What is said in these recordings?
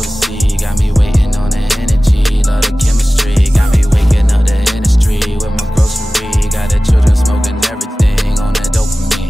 Got me waiting on the energy, love the chemistry, got me waking up the industry with my grocery, got the children smoking everything on that dopamine.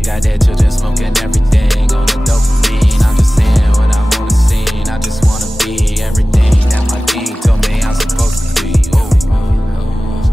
Got the children smoking everything on the dopamine. I'm just saying what I wanna see. scene, I just wanna be everything that my king told me I'm supposed to be.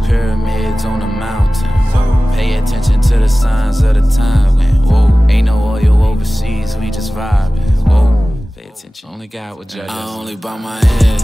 Pyramids on the mountain, pay attention to the signs of the time. Only guy will judge. I only buy my head.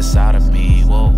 this out of me. Whoa.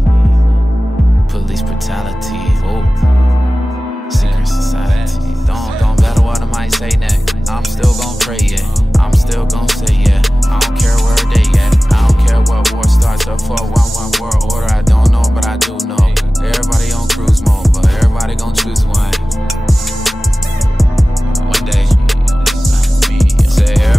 Police brutality. Whoa.